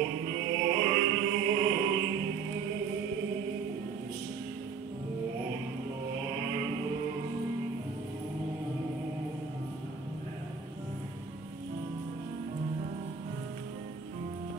Oh